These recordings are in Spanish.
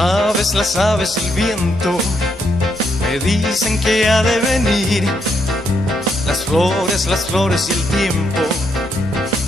aves, las aves, el viento me dicen que ha de venir. Las flores, las flores y el tiempo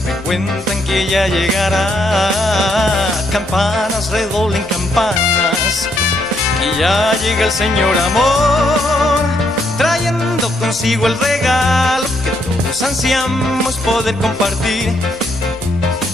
me cuentan que ya llegará. Campanas, redoblen campanas, y ya llega el Señor Amor, trayendo consigo el regalo que todos ansiamos poder compartir.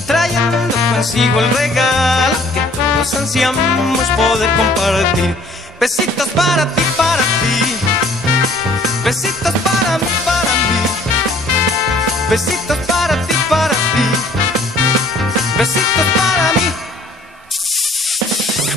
Trayendo consigo el regalo que todos ansiamos poder compartir. Besitos para ti, para ti. Besitos para mí, para mí. Besitos para ti, para ti. Besitos para mí.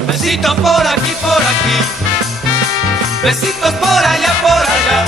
Besitos por aquí, por aquí. Besitos por allá, por allá.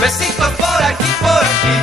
Besitos por aquí, por aquí.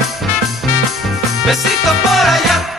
Besitos por allá.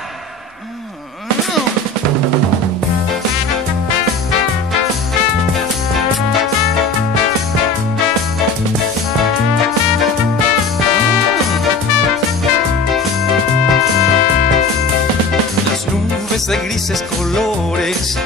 De grises colores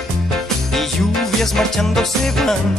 y lluvias marchando se van,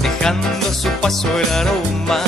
dejando a su paso el aroma,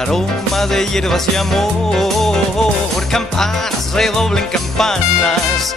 aroma de hierbas y amor. Campanas, redoblen campanas,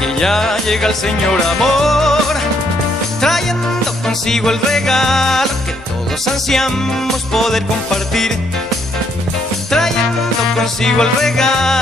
que ya llega el Señor Amor, trayendo consigo el regalo que todos ansiamos poder compartir trayendo consigo el regalo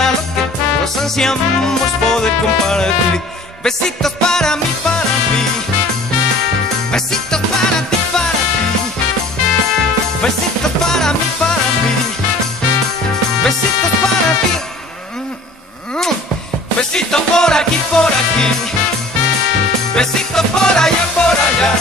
todos ansiamos poder compartir. Besitos para mí, para mí. Besitos para ti, para ti. Besitos para mí, para mí. Besitos para ti. Besitos por aquí, por aquí. Besitos por allá, por allá.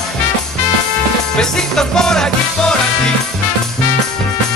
Besitos por aquí, por aquí.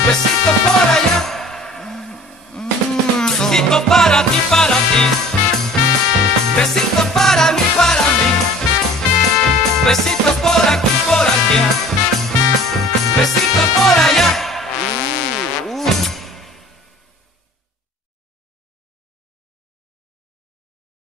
Besitos por allá. Besito para ti, para ti. Besito para mí, para mí. Besitos. Besitos por